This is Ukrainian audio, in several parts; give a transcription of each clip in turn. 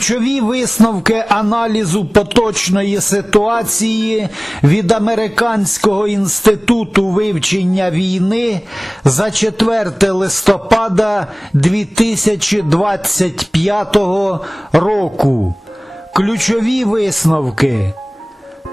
Ключові висновки аналізу поточної ситуації від Американського інституту вивчення війни за 4 листопада 2025 року. Ключові висновки.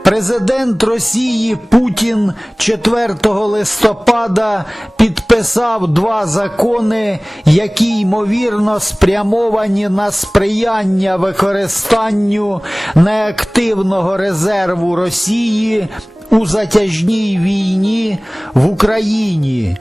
Президент Росії Путін 4 листопада підписав два закони, які ймовірно спрямовані на сприяння використанню неактивного резерву Росії у затяжній війні в Україні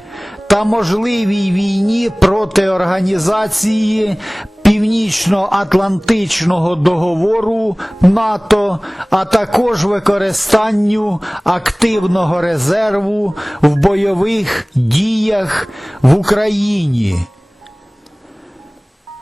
та можливій війні проти організації Північно-Атлантичного договору НАТО, а також використанню активного резерву в бойових діях в Україні.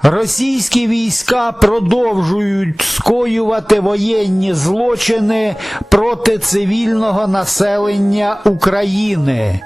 Російські війська продовжують скоювати воєнні злочини проти цивільного населення України.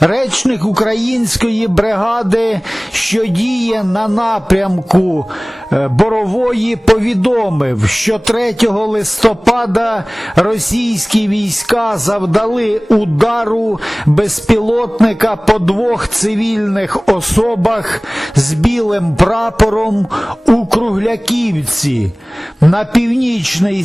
Речник української бригади, що діє на напрямку е, Борової, повідомив, що 3 листопада російські війська завдали удару безпілотника по двох цивільних особах з білим прапором у Кругляківці на північний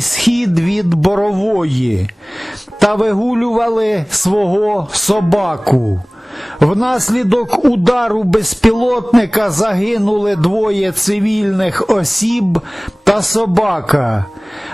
схід від Борової та вигулювали свого собаку. Внаслідок удару безпілотника загинули двоє цивільних осіб та собака.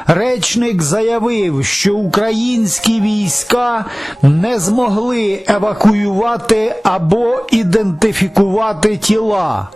Речник заявив, що українські війська не змогли евакуювати або ідентифікувати тіла.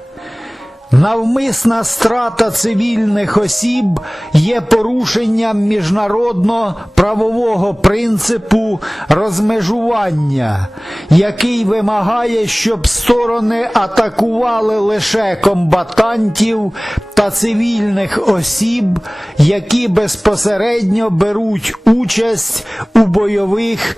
Навмисна страта цивільних осіб є порушенням міжнародно-правового принципу розмежування, який вимагає, щоб сторони атакували лише комбатантів та цивільних осіб, які безпосередньо беруть участь у бойових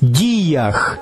діях.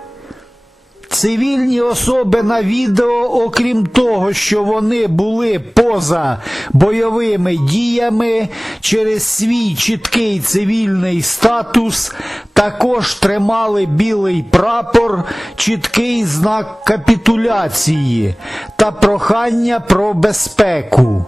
Цивільні особи на відео, окрім того, що вони були поза бойовими діями через свій чіткий цивільний статус, також тримали білий прапор, чіткий знак капітуляції та прохання про безпеку.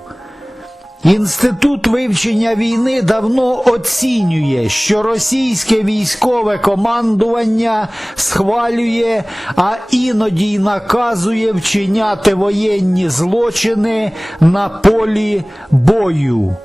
Інститут вивчення війни давно оцінює, що російське військове командування схвалює, а іноді й наказує вчиняти воєнні злочини на полі бою.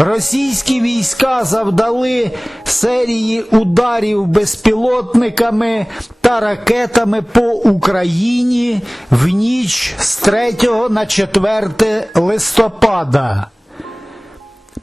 Російські війська завдали серії ударів безпілотниками та ракетами по Україні в ніч з 3 на 4 листопада.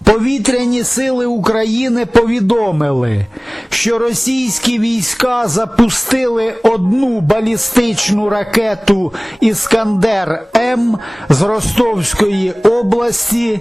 Повітряні сили України повідомили, що російські війська запустили одну балістичну ракету Іскандер М з Ростовської області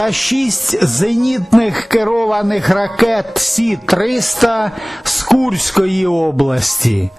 та шість зенітних керованих ракет Сі-300 з Курської області.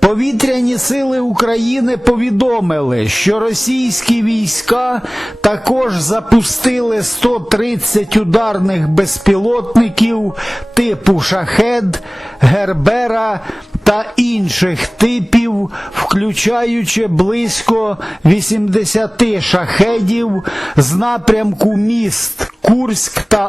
Повітряні сили України повідомили, що російські війська також запустили 130 ударних безпілотників типу Шахед, Гербера та інших типів, включаючи близько 80 шахедів з напрямку міст Курськ та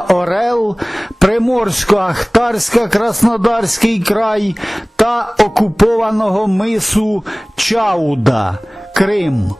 Орел, Приморсько-Ахтарська, Краснодарський край та окупованого мису Чауда, Крим.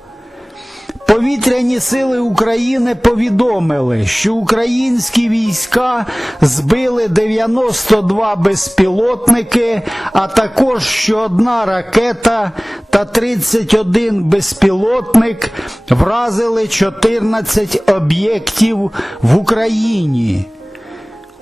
Повітряні сили України повідомили, що українські війська збили 92 безпілотники, а також що одна ракета та 31 безпілотник вразили 14 об'єктів в Україні.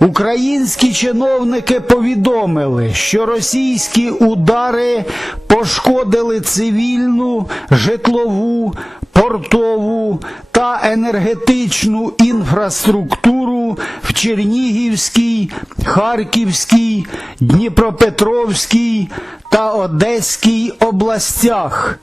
Українські чиновники повідомили, що російські удари пошкодили цивільну, житлову, портову та енергетичну інфраструктуру в Чернігівській, Харківській, Дніпропетровській та Одеській областях.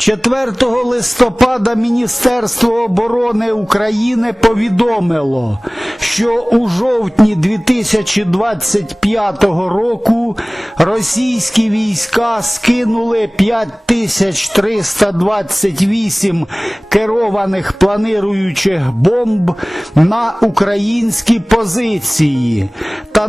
4 листопада Міністерство оборони України повідомило, що у жовтні 2025 року російські війська скинули 5328 керованих планируючих бомб на українські позиції та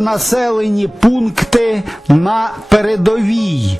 населені пункти на передовій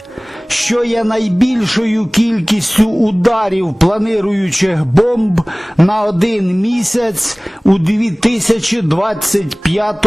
що є найбільшою кількістю ударів планируючих бомб на один місяць у 2025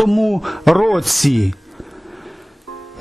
році.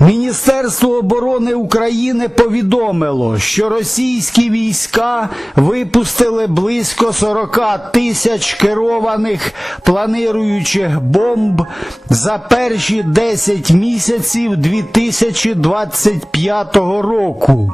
Міністерство оборони України повідомило, що російські війська випустили близько 40 тисяч керованих планируючих бомб за перші 10 місяців 2025 року.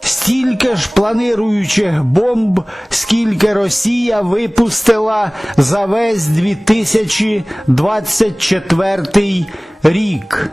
Стільки ж планируючих бомб, скільки Росія випустила за весь 2024 рік.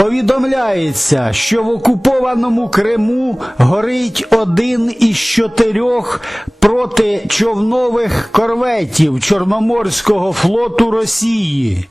Повідомляється, що в окупованому Криму горить один із чотирьох протичовнових корветів Чорноморського флоту Росії.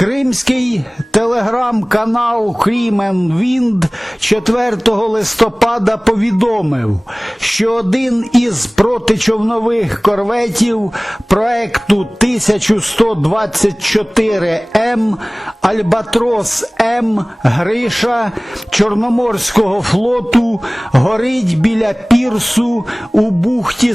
Кримський телеграм-канал Крімен Вінд 4 листопада повідомив, що один із протичовнових корветів проекту 1124М Альбатрос М Гриша Чорноморського флоту горить біля пірсу у бухті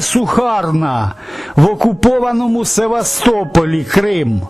Сухарна в окупованому Севастополі Крим.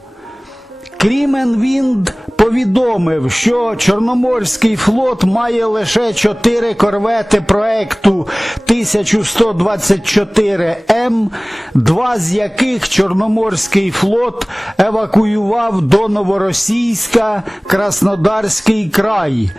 Кріменвінд повідомив, що Чорноморський флот має лише чотири корвети проекту 1124М, два з яких Чорноморський флот евакуював до Новоросійська Краснодарський край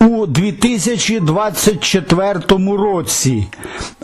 у 2024 році,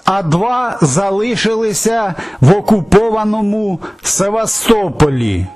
а два залишилися в окупованому Севастополі.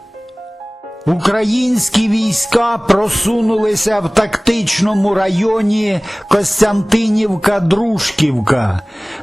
Українські війська просунулися в тактичному районі Костянтинівка-Дружківка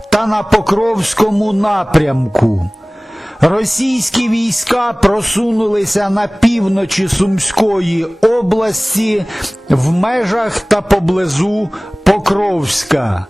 та на Покровському напрямку. Російські війська просунулися на півночі Сумської області в межах та поблизу Покровська.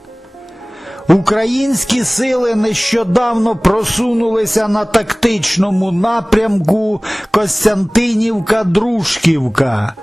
Українські сили нещодавно просунулися на тактичному напрямку Костянтинівка-Дружківка.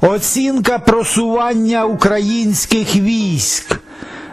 Оцінка просування українських військ.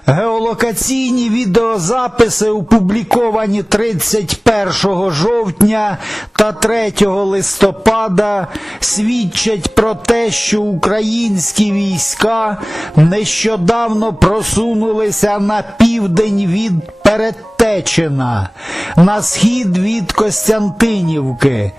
Геолокаційні відеозаписи, опубліковані 31 жовтня та 3 листопада, свідчать про те, що українські війська нещодавно просунулися на південь від Передтечина, на схід від Костянтинівки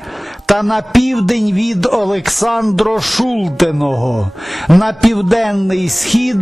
та на південь від Олександро Шултиного, на південний схід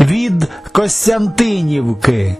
від Костянтинівки.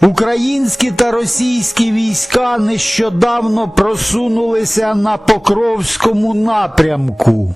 Українські та російські війська нещодавно просунулися на Покровському напрямку.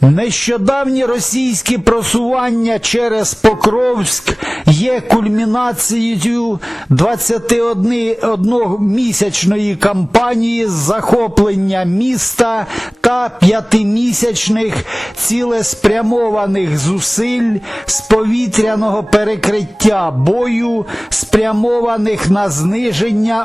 Нещодавні російські просування через Покровськ є кульмінацією 21-місячної кампанії з захоплення міста та п'ятимісячних цілеспрямованих зусиль з повітряного перекриття бою, спрямованих на зниження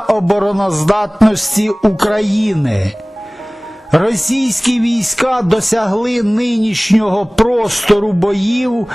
обороноздатності України. Російські війська досягли нинішнього простору боїв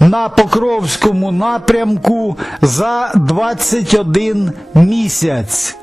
на Покровському напрямку за 21 місяць.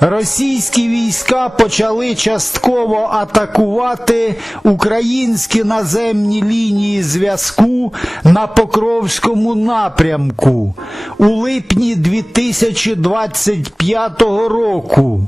Російські війська почали частково атакувати українські наземні лінії зв'язку на Покровському напрямку у липні 2025 року,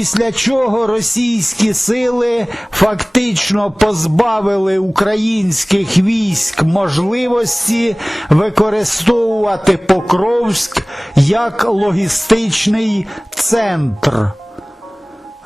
після чого російські сили фактично позбавили українських військ можливості використовувати Покровськ як логістичний центр.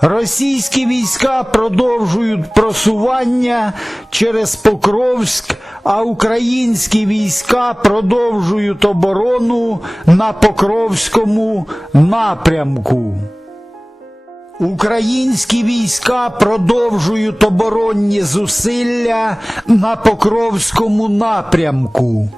Російські війська продовжують просування через Покровськ, а українські війська продовжують оборону на Покровському напрямку. Українські війська продовжують оборонні зусилля на Покровському напрямку.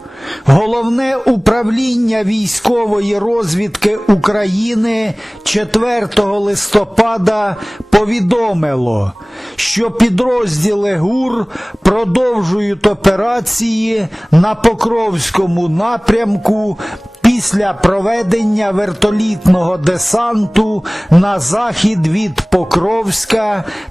Головне управління військової розвідки України 4 листопада повідомило, що підрозділи ГУР продовжують операції на Покровському напрямку після проведення вертолітного десанту на захід від Покровська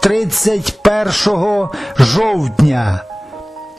31 жовтня.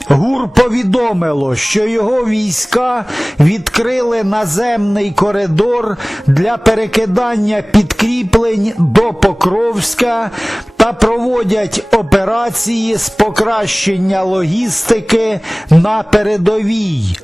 ГУР повідомило, що його війська відкрили наземний коридор для перекидання підкріплень до Покровська та проводять операції з покращення логістики на передовій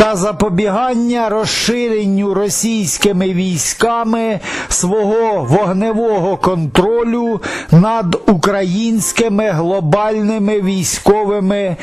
та запобігання розширенню російськими військами свого вогневого контролю над українськими глобальними військовими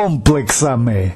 комплексами.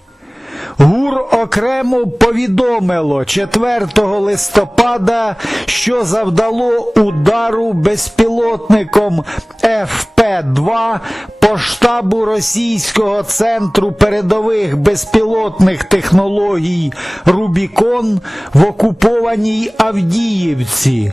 ГУР окремо повідомило 4 листопада, що завдало удару безпілотником ФП-2 по штабу Російського центру передових безпілотних технологій Рубікон в окупованій Авдіївці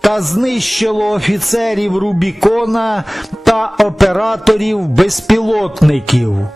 та знищило офіцерів Рубікона та операторів безпілотників.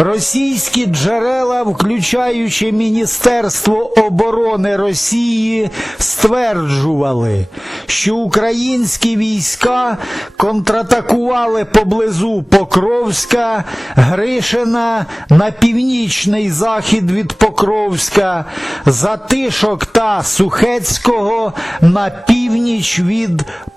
Російські джерела, включаючи Міністерство оборони Росії, стверджували, що українські війська контратакували поблизу Покровська, Гришина на північний захід від Покровська, Затишок та Сухецького на північ від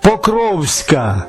Покровська.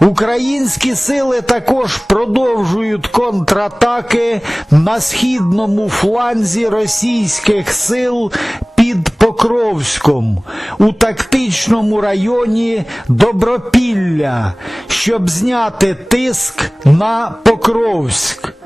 Українські сили також продовжують контратаки на східному фланзі російських сил під Покровськом у тактичному районі Добропілля, щоб зняти тиск на Покровськ.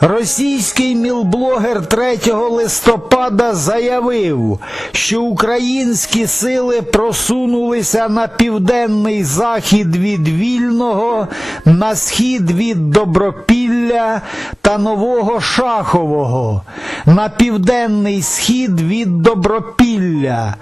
Російський мілблогер 3 листопада заявив, що українські сили просунулися на південний захід від Вільного, на схід від Добропілля та Нового Шахового, на південний схід від Добропілля,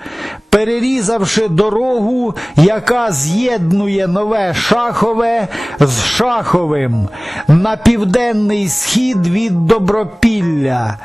перерізавши дорогу, яка з'єднує нове Шахове з Шаховим, на південний схід від Добропілля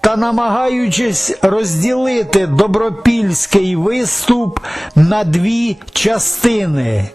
та намагаючись розділити добропільський виступ на дві частини.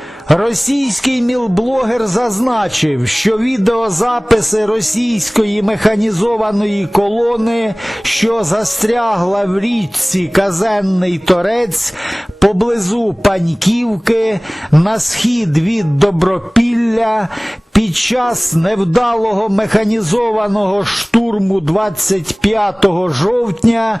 Російський мілблогер зазначив, що відеозаписи російської механізованої колони, що застрягла в річці Казенний Торець поблизу Паньківки на схід від Добропілля, під час невдалого механізованого штурму 25 жовтня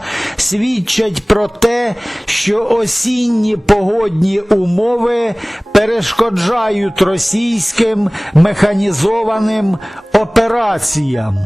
свідчать про те, що осінні погодні умови перешкоджають російським механізованим операціям.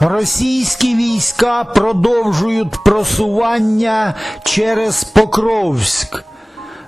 Російські війська продовжують просування через Покровськ.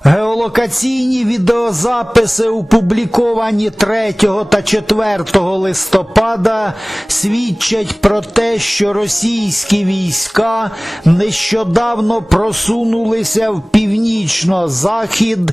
Геолокаційні відеозаписи, опубліковані 3 та 4 листопада, свідчать про те, що російські війська нещодавно просунулися в північно-захід,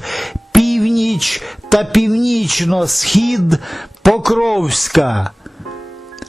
північ та північно-схід Покровська.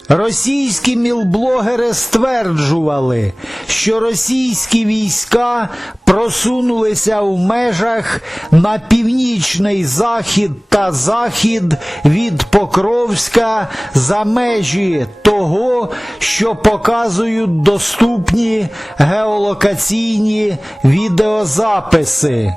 Російські мілблогери стверджували, що російські війська просунулися в межах на північний захід та захід від Покровська за межі того, що показують доступні геолокаційні відеозаписи.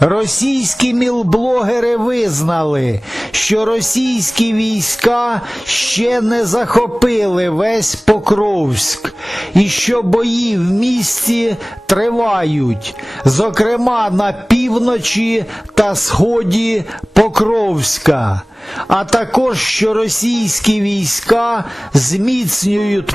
Російські мілблогери визнали, що російські війська ще не захопили весь Покровськ, і що бої в місті тривають, зокрема на півночі та сході Покровська, а також що російські війська зміцнюють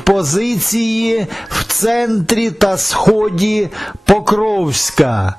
позиції в центрі та сході Покровська.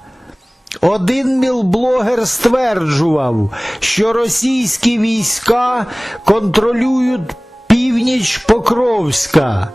Один мілблогер стверджував, що російські війська контролюють північ Покровська.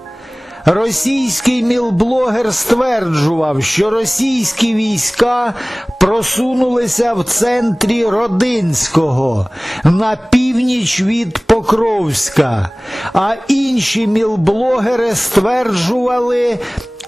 Російський мілблогер стверджував, що російські війська просунулися в центрі Родинського на північ від Покровська, а інші мілблогери стверджували,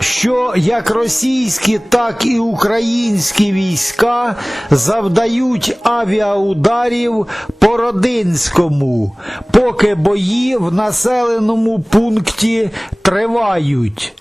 що як російські, так і українські війська завдають авіаударів по Родинському, поки бої в населеному пункті тривають.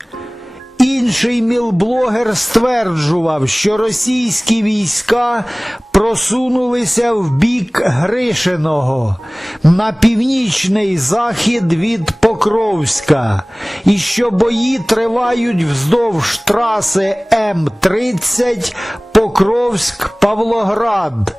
Інший мілблогер стверджував, що російські війська просунулися в бік Гришиного на північний захід від Покровська, і що бої тривають вздовж траси М-30 Покровськ-Павлоград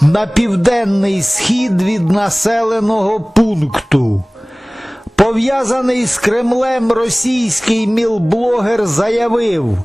на південний схід від населеного пункту. Пов'язаний з Кремлем російський мілблогер заявив,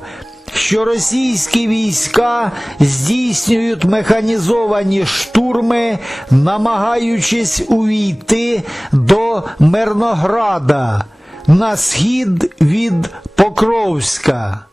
що російські війська здійснюють механізовані штурми, намагаючись увійти до Мирнограда на схід від Покровська.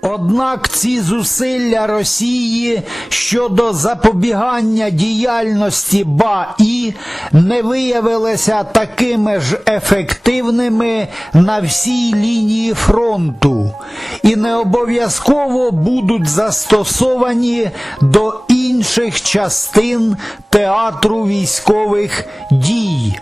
Однак ці зусилля Росії щодо запобігання діяльності БАІ не виявилися такими ж ефективними на всій лінії фронту і не обов'язково будуть застосовані до інших частин театру військових дій.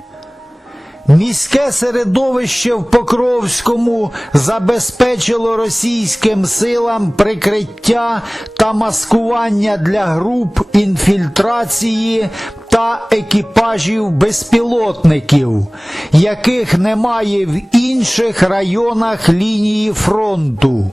Міське середовище в Покровському забезпечило російським силам прикриття та маскування для груп інфільтрації та екіпажів безпілотників, яких немає в інших районах лінії фронту.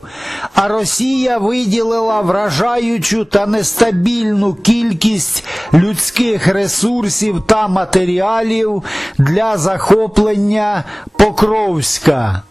А Росія виділила вражаючу та нестабільну кількість людських ресурсів та матеріалів для захоплення Покровська.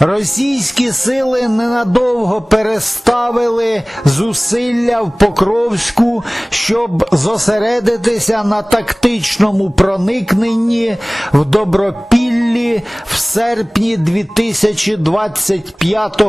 Російські сили ненадовго переставили зусилля в Покровську, щоб зосередитися на тактичному проникненні в Добропіллі в серпні 2025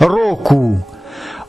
року.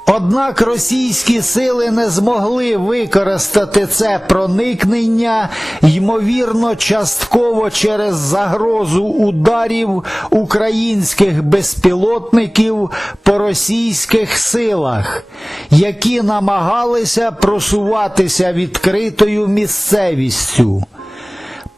Однак російські сили не змогли використати це проникнення, ймовірно, частково через загрозу ударів українських безпілотників по російських силах, які намагалися просуватися відкритою місцевістю.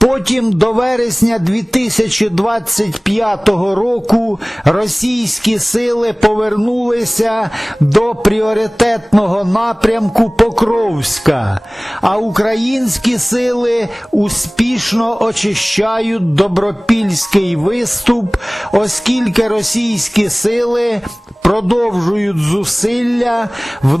Потім до вересня 2025 року російські сили повернулися до пріоритетного напрямку Покровська, а українські сили успішно очищають добропільський виступ, оскільки російські сили продовжують зусилля в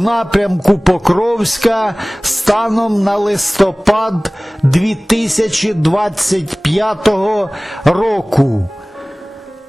напрямку Покровська станом на листопад 2025 року.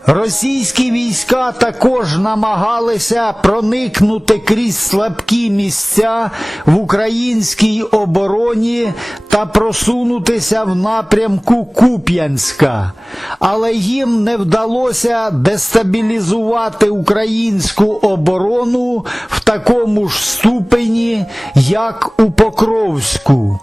Російські війська також намагалися проникнути крізь слабкі місця в українській обороні та просунутися в напрямку Куп'янська, але їм не вдалося дестабілізувати українську оборону в такому ж ступені, як у Покровську.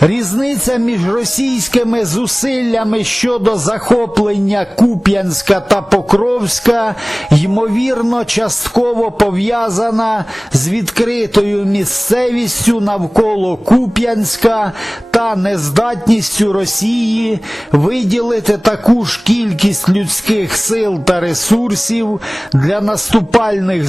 Різниця між російськими зусиллями щодо захоплення Куп'янська та Покровська ймовірно частково пов'язана з відкритою місцевістю навколо Куп'янська та нездатністю Росії виділити таку ж кількість людських сил та ресурсів для наступальних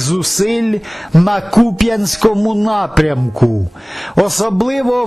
зусиль на Куп'янському напрямку, особливо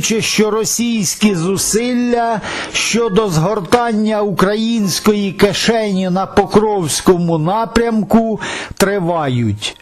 враховуючи, що російські зусилля щодо згортання української кишені на Покровському напрямку тривають.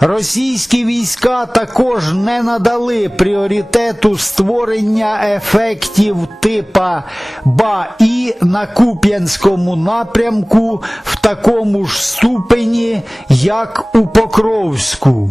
Російські війська також не надали пріоритету створення ефектів типа БАІ на Куп'янському напрямку в такому ж ступені, як у Покровську.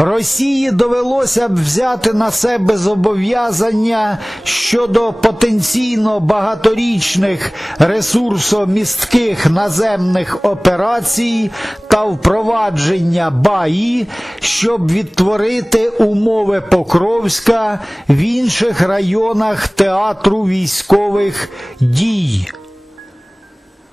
Росії довелося б взяти на себе зобов'язання щодо потенційно багаторічних ресурсомістких наземних операцій та впровадження БАІ, щоб відтворити умови Покровська в інших районах театру військових дій.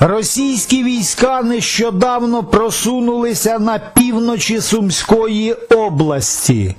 Російські війська нещодавно просунулися на півночі Сумської області.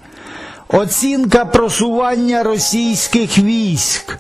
Оцінка просування російських військ.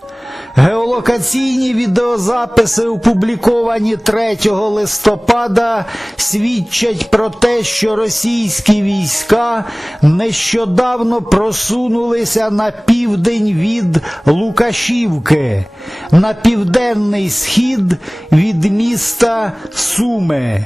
Геолокаційні відеозаписи, опубліковані 3 листопада, свідчать про те, що російські війська нещодавно просунулися на південь від Лукашівки, на південний схід від міста Суми.